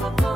Bye.